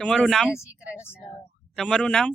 તમારું નામ? તમારું નામ?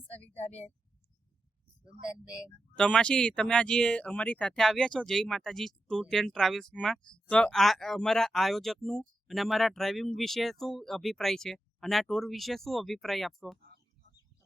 તો માસી તમે આજે અમારી સાથે આવ્યા છો જય માતાજી ટૂર એન્ડ ટ્રાવેલ્સમાં. તો આ અમારા આયોજકનું અને અમારા ડ્રાઇવિંગ વિશે શું અભિપ્રાય છે? અને આ ટૂર વિશે શું અભિપ્રાય આપશો?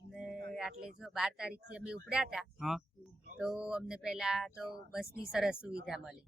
અમને આટલે જો બાર તારીખથી અમે ઉપડ્યા હતા તો અમને પહેલા તો બસની સરસ સુવિધા મળી.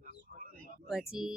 પછી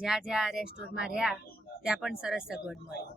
જ્યાં જ્યાં રેસ્ટોરન્ટમાં રહ્યા ત્યાં પણ સરસ સગવડ મળી.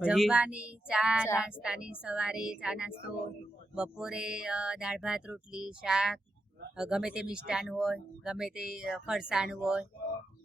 જમવાની ચા નાસ્તાની સવારે ચા નાસ્તો બપોરે દાળ ભાત રોટલી શાક ગમે તે મિષ્ટાન હોય ગમે તે ફરસાણ હોય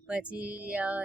પછી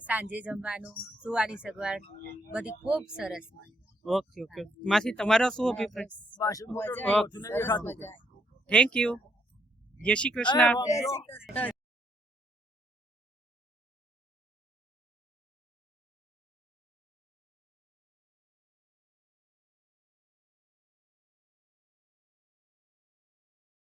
સાંજે જમવાનું સુવાની સગવડ બધી ખૂબ સરસ ઓકે ઓકે માસી તમારો શું અભિપ્રાય. થેન્ક યુ જય શ્રી કૃષ્ણ જય શ્રી કૃષ્ણ.